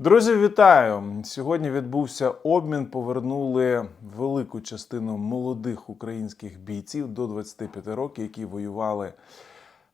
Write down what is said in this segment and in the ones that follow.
Друзі, вітаю! Сьогодні відбувся обмін. Повернули велику частину молодих українських бійців до 25 років, які воювали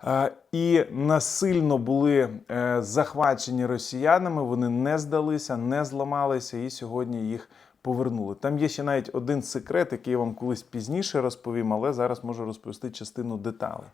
е, і насильно були е, захвачені росіянами. Вони не здалися, не зламалися, і сьогодні їх повернули. Там є ще навіть один секрет, який я вам колись пізніше розповім, але зараз можу розповісти частину деталей.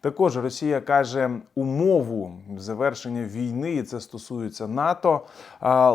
Також Росія каже умову завершення війни, і це стосується НАТО.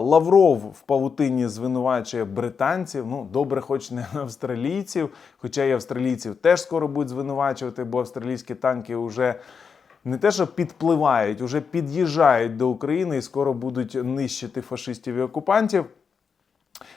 Лавров в павутині звинувачує британців. Ну, добре, хоч не австралійців, хоча і австралійців теж скоро будуть звинувачувати, бо австралійські танки вже. Не те, що підпливають, уже під'їжджають до України і скоро будуть нищити фашистів і окупантів.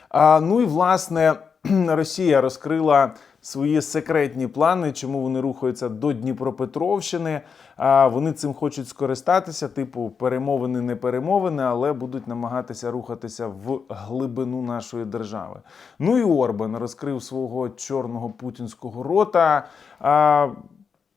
А, ну і власне Росія розкрила свої секретні плани, чому вони рухаються до Дніпропетровщини. А вони цим хочуть скористатися, типу перемовини, не перемовини, але будуть намагатися рухатися в глибину нашої держави. Ну і Орбан розкрив свого чорного путінського рота. А,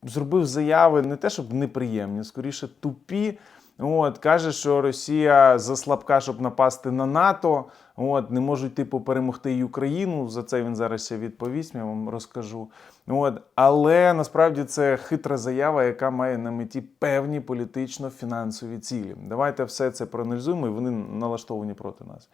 Зробив заяви не те, щоб неприємні, скоріше тупі. От каже, що Росія заслабка, щоб напасти на НАТО. От не можуть типу перемогти і Україну. За це він зараз відповість. Я вам розкажу. От але насправді це хитра заява, яка має на меті певні політично-фінансові цілі. Давайте все це проаналізуємо, і вони налаштовані проти нас.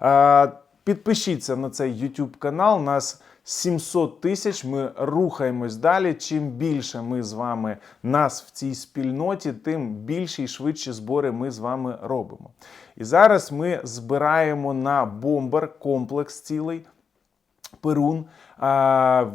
А, Підпишіться на цей YouTube канал. Нас 700 тисяч. Ми рухаємось далі. Чим більше ми з вами нас в цій спільноті, тим більші і швидші збори ми з вами робимо. І зараз ми збираємо на бомбер комплекс цілий. Перун.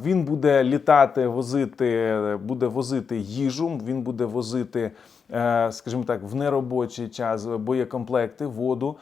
Він буде літати, возити, буде возити їжу, він буде возити, е, скажімо так, в неробочий час боєкомплекти, воду,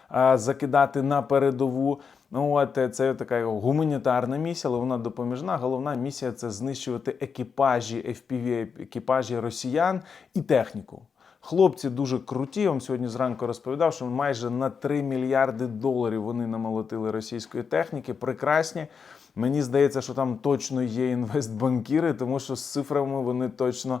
закидати на передову. Ну, от е, це така гуманітарна місія, але вона допоміжна. Головна місія це знищувати екіпажі, FPV екіпажі росіян і техніку. Хлопці дуже круті. Вам сьогодні зранку розповідав, що майже на 3 мільярди доларів вони намолотили російської техніки. Прекрасні. Мені здається, що там точно є інвестбанкіри, тому що з цифрами вони точно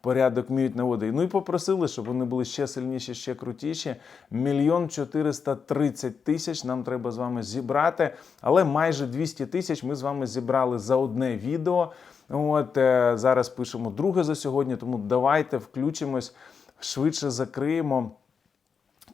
порядок вміють наводити. Ну і попросили, щоб вони були ще сильніші, ще крутіші. Мільйон 430 тисяч нам треба з вами зібрати, але майже 200 тисяч ми з вами зібрали за одне відео. От е, зараз пишемо друге за сьогодні, тому давайте включимось швидше закриємо.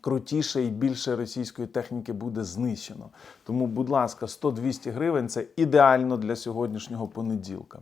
Крутіше і більше російської техніки буде знищено. Тому, будь ласка, 100-200 гривень це ідеально для сьогоднішнього понеділка.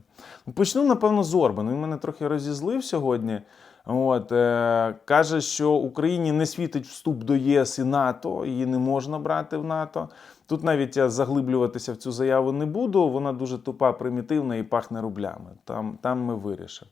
Почну, напевно, з Орбана. Він мене трохи розізлив сьогодні. От, е, Каже, що Україні не світить вступ до ЄС і НАТО, її не можна брати в НАТО. Тут навіть я заглиблюватися в цю заяву не буду. Вона дуже тупа, примітивна і пахне рублями. Там, там ми вирішимо.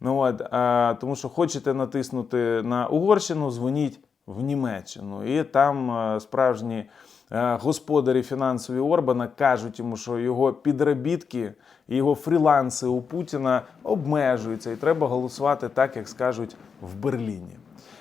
Ну, от, е, тому що хочете натиснути на Угорщину, дзвоніть в Німеччину. І там е, справжні е, господарі фінансові Орбана кажуть йому, що його підробітки його фріланси у Путіна обмежуються, і треба голосувати так, як скажуть в Берліні.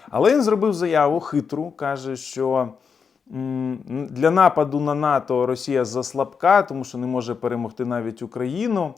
Але він зробив заяву хитру, каже, що. Для нападу на НАТО Росія заслабка, тому що не може перемогти навіть Україну.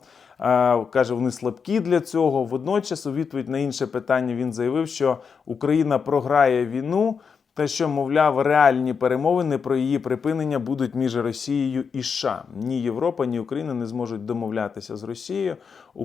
Каже, вони слабкі для цього. Водночас, у відповідь на інше питання, він заявив, що Україна програє війну, та що, мовляв, реальні перемовини про її припинення будуть між Росією і США. Ні Європа, ні Україна не зможуть домовлятися з Росією.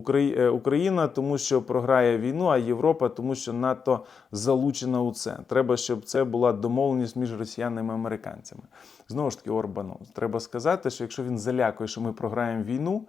Е, Україна, тому що програє війну, а Європа, тому що НАТО залучена у це. Треба, щоб це була домовленість між росіянами і американцями. Знову ж таки, Орбану, треба сказати, що якщо він залякує, що ми програємо війну,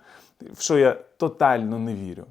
в що я тотально не вірю.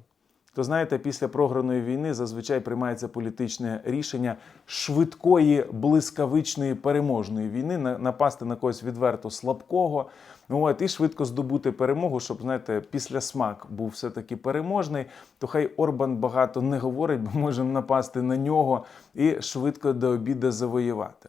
То знаєте, після програної війни зазвичай приймається політичне рішення швидкої, блискавичної переможної війни, на- напасти на когось відверто слабкого. От, і швидко здобути перемогу, щоб знаєте, після смак був все-таки переможний. То хай Орбан багато не говорить, бо можемо напасти на нього і швидко до обіду завоювати.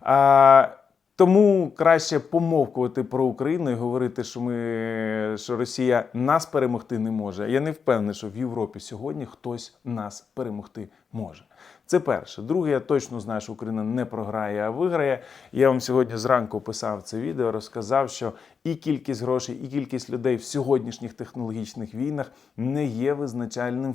А, тому краще помовкувати про Україну і говорити, що ми що Росія нас перемогти не може. Я не впевнений, що в Європі сьогодні хтось нас перемогти може. Це перше. Друге, я точно знаю, що Україна не програє, а виграє. Я вам сьогодні зранку писав це відео, розказав, що і кількість грошей, і кількість людей в сьогоднішніх технологічних війнах не є визначальним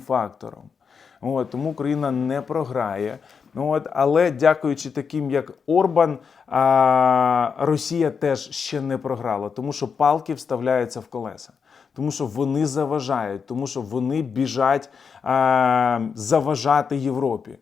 фактором. От, тому Україна не програє. От, але дякуючи таким, як Орбан, а, Росія теж ще не програла, тому що палки вставляються в колеса. Тому що вони заважають, тому що вони біжать а, заважати Європі.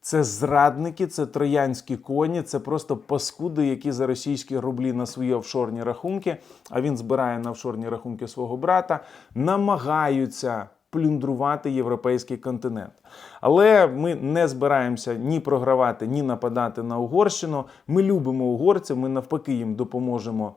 Це зрадники, це троянські коні, це просто паскуди, які за російські рублі на свої офшорні рахунки, а він збирає на офшорні рахунки свого брата, намагаються плюндрувати європейський континент. Але ми не збираємося ні програвати, ні нападати на Угорщину. Ми любимо угорців, ми навпаки їм допоможемо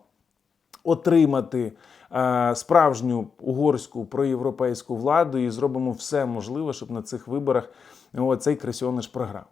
отримати е, справжню угорську проєвропейську владу і зробимо все можливе, щоб на цих виборах ну, цей кресіониш програв.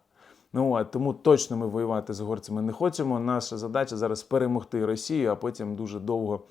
Ну, от, тому точно ми воювати з угорцями не хочемо. Наша задача зараз перемогти Росію, а потім дуже довго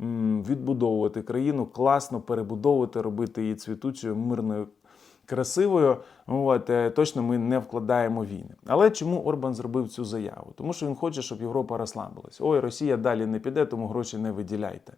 відбудовувати країну, класно перебудовувати, робити її цвітучою, мирною, красивою. От, е, точно ми не вкладаємо війни. Але чому Орбан зробив цю заяву? Тому що він хоче, щоб Європа розслабилась. Ой, Росія далі не піде, тому гроші не виділяйте.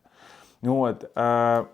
От, е,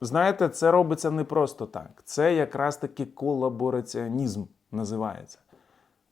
знаєте, це робиться не просто так. Це якраз таки колабораціонізм називається.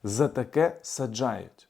За таке саджають.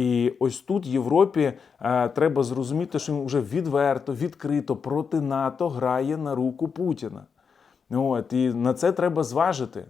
І ось тут Європі е, треба зрозуміти, що він вже відверто, відкрито проти НАТО грає на руку Путіна. От, і на це треба зважити.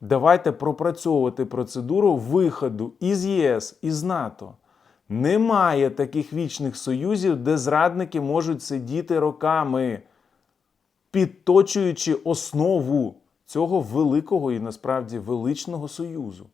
Давайте пропрацьовувати процедуру виходу із ЄС, із НАТО. Немає таких вічних союзів, де зрадники можуть сидіти роками, підточуючи основу цього великого і насправді величного союзу.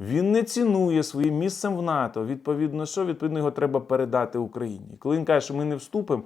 Він не цінує своїм місцем в НАТО. Відповідно, що відповідно його треба передати Україні. І Коли він каже, що ми не вступимо,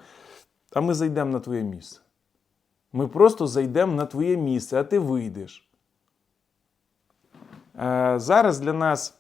а ми зайдемо на твоє місце. Ми просто зайдемо на твоє місце, а ти вийдеш. Е, Зараз для нас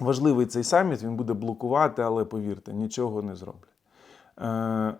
важливий цей саміт, він буде блокувати, але повірте, нічого не зроблять. Е,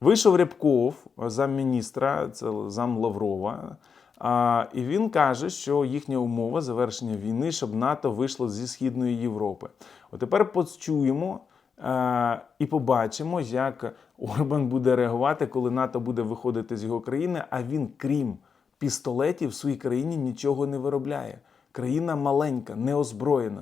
Вийшов Рябков, замміністра, це зам Лаврова, а, і він каже, що їхня умова завершення війни, щоб НАТО вийшло зі Східної Європи. От тепер почуємо е, і побачимо, як Орбан буде реагувати, коли НАТО буде виходити з його країни, а він, крім пістолетів, в своїй країні нічого не виробляє. Країна маленька, неозброєна,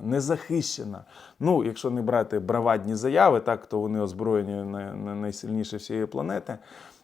незахищена. Ну, якщо не брати бравадні заяви, так то вони озброєні на найсильніше всієї планети.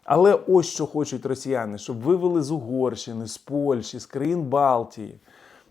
Але ось що хочуть росіяни, щоб вивели з Угорщини, з Польщі, з країн Балтії.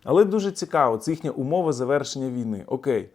Але дуже цікаво, це їхня умова завершення війни. Окей.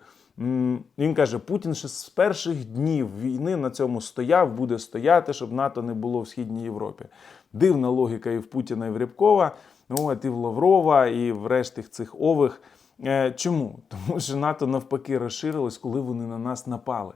Він каже, Путін ще з перших днів війни на цьому стояв, буде стояти, щоб НАТО не було в Східній Європі. Дивна логіка і в Путіна, і в Рябкова, от і в Лаврова, і в решти цих ових. Е, Чому? Тому що НАТО навпаки розширилось, коли вони на нас напали.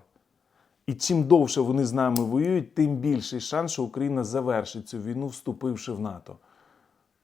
І чим довше вони з нами воюють, тим більший шанс, що Україна завершить цю війну, вступивши в НАТО.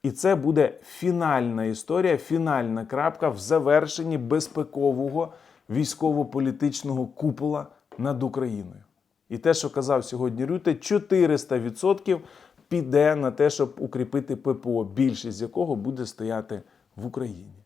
І це буде фінальна історія, фінальна крапка в завершенні безпекового військово-політичного купола над Україною. І те, що казав сьогодні Рюте, 400% піде на те, щоб укріпити ППО, більшість якого буде стояти в Україні.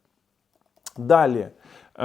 Далі. Е,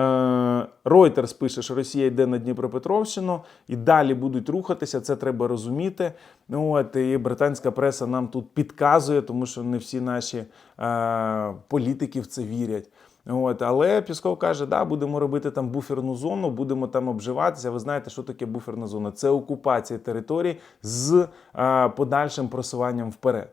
Reuters пише, що Росія йде на Дніпропетровщину і далі будуть рухатися. Це треба розуміти. Ну от і британська преса нам тут підказує, тому що не всі наші е, політики в це вірять. От, але Пісков каже, да, будемо робити там буферну зону, будемо там обживатися. Ви знаєте, що таке буферна зона? Це окупація територій з е, подальшим просуванням вперед.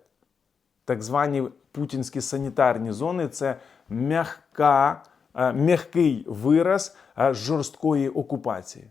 Так звані путінські санітарні зони це м'яка, м'який вираз е, жорсткої окупації.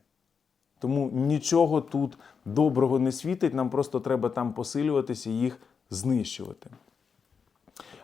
Тому нічого тут доброго не світить, нам просто треба там посилюватися і їх знищувати.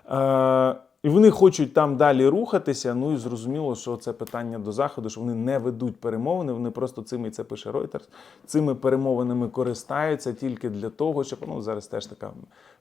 Е, і вони хочуть там далі рухатися. Ну і зрозуміло, що це питання до заходу, що вони не ведуть перемовини. Вони просто цими і це пише Reuters, цими перемовинами користаються тільки для того, щоб ну зараз теж така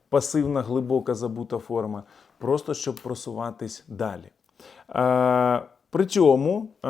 пасивна, глибока забута форма, просто щоб просуватись далі. Е, при цьому е,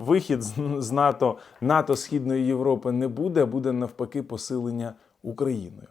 вихід з, НАТО, НАТО Східної Європи не буде, а буде навпаки посилення Україною.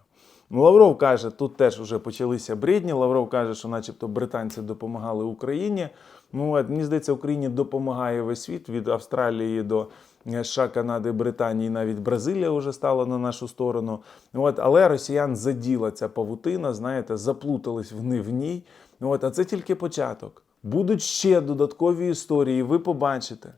Ну, Лавров каже, тут теж вже почалися бредні. Лавров каже, що начебто британці допомагали Україні. Ну от мені здається, Україні допомагає весь світ від Австралії до е, США, Канади, Британії, навіть Бразилія вже стала на нашу сторону. От, але росіян заділа ця павутина, знаєте, заплутались вони в ній. От, а це тільки початок. Будуть ще додаткові історії, ви побачите,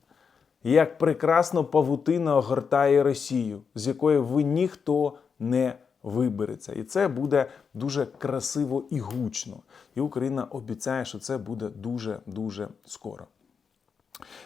як прекрасно павутина огортає Росію, з якої ви ніхто не вибереться. І це буде дуже красиво і гучно. І Україна обіцяє, що це буде дуже-дуже скоро.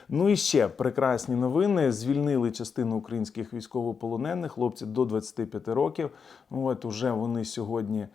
Ну і ще прекрасні новини. Звільнили частину українських військовополонених, хлопці до 25 років. От уже вони сьогодні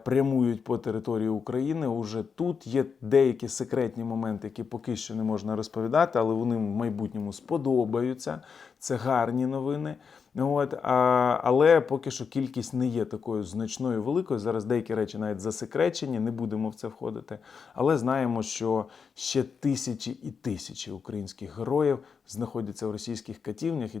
прямують по території України. Уже тут є деякі секретні моменти, які поки що не можна розповідати, але вони в майбутньому сподобаються. Це гарні новини. От, а, але поки що кількість не є такою значною великою. Зараз деякі речі навіть засекречені, не будемо в це входити. Але знаємо, що ще тисячі і тисячі українських героїв знаходяться в російських катівнях. І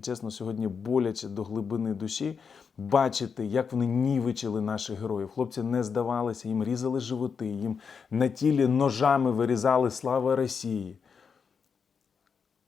чесно, сьогодні боляче до глибини душі бачити, як вони нівичили наших героїв. Хлопці не здавалися, їм різали животи, їм на тілі ножами вирізали слава Росії.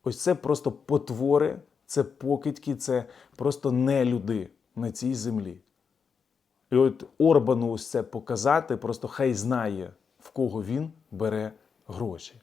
Ось це просто потвори, це покидьки, це просто нелюди на цій землі. І от Орбану ось це показати, просто хай знає, в кого він бере гроші.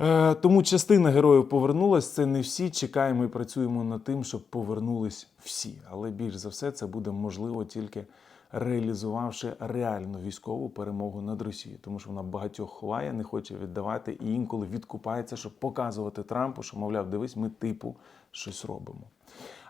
Е, тому частина героїв повернулась. Це не всі. Чекаємо і працюємо над тим, щоб повернулись всі. Але більш за все це буде можливо тільки реалізувавши реальну військову перемогу над Росією, тому що вона багатьох ховає, не хоче віддавати і інколи відкупається, щоб показувати Трампу, що, мовляв, дивись, ми типу щось робимо.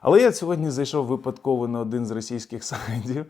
Але я сьогодні зайшов випадково на один з російських сайтів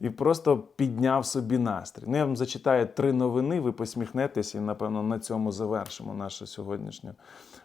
і просто підняв собі настрій. Ну, я вам зачитаю три новини, ви посміхнетесь, і, напевно, на цьому завершимо нашу сьогоднішню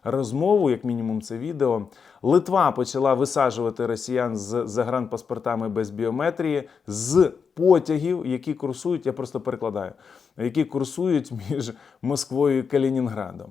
розмову, як мінімум, це відео. Литва почала висаджувати росіян з загранпаспортами без біометрії з потягів, які курсують, я просто перекладаю, які курсують між Москвою і Калінінградом.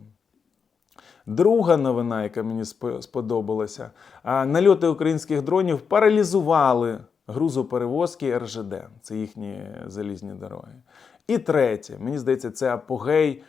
Друга новина, яка мені сподобалася, нальоти українських дронів паралізували грузоперевозки РЖД. Це їхні залізні дороги. І третє, мені здається, це апогей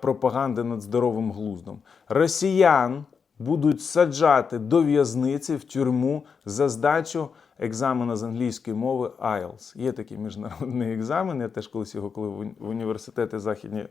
пропаганди над здоровим глуздом. Росіян будуть саджати до в'язниці в тюрму за здачу екзамена з англійської мови IELTS. Є такий міжнародний екзамен. Я теж колись його, коли в університети західні е,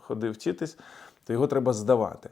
ходив вчитись, то його треба здавати.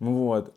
От.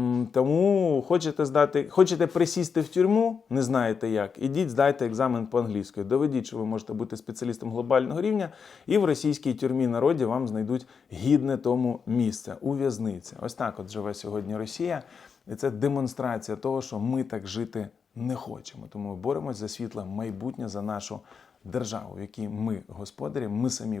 Тому хочете здати, хочете присісти в тюрму, не знаєте як, ідіть, здайте екзамен по англійської. Доведіть, що ви можете бути спеціалістом глобального рівня, і в російській тюрмі народі вам знайдуть гідне тому місце у в'язниці. Ось так от живе сьогодні Росія. І це демонстрація того, що ми так жити не хочемо. Тому ми боремось за світле майбутнє за нашу державу, в якій ми господарі, ми самі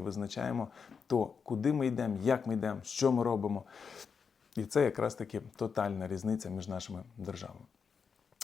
визначаємо то, куди ми йдемо, як ми йдемо, що ми робимо. І це якраз таки тотальна різниця між нашими державами.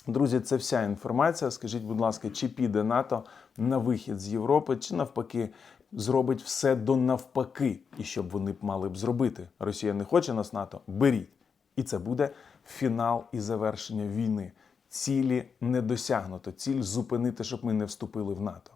Друзі, це вся інформація. Скажіть, будь ласка, чи піде НАТО на вихід з Європи, чи навпаки зробить все до навпаки, і щоб вони б мали б зробити. Росія не хоче нас НАТО, беріть. І це буде фінал і завершення війни. Цілі не досягнуто. Ціль зупинити, щоб ми не вступили в НАТО.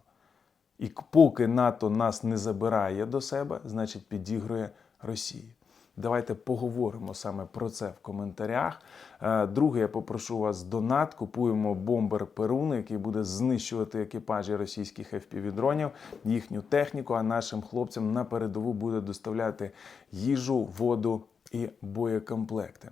І поки НАТО нас не забирає до себе, значить підігрує Росії. Давайте поговоримо саме про це в коментарях. Е, Друге, я попрошу вас донат. Купуємо бомбер Перуни, який буде знищувати екіпажі російських FPV-дронів, їхню техніку, а нашим хлопцям на передову буде доставляти їжу, воду і боєкомплекти.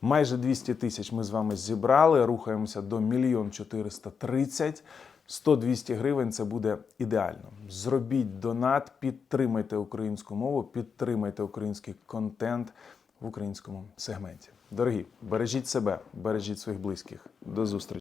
Майже 200 тисяч ми з вами зібрали. Рухаємося до 1 430 100-200 гривень це буде ідеально. Зробіть донат, підтримайте українську мову, підтримайте український контент в українському сегменті. Дорогі, бережіть себе, бережіть своїх близьких. До зустрічі.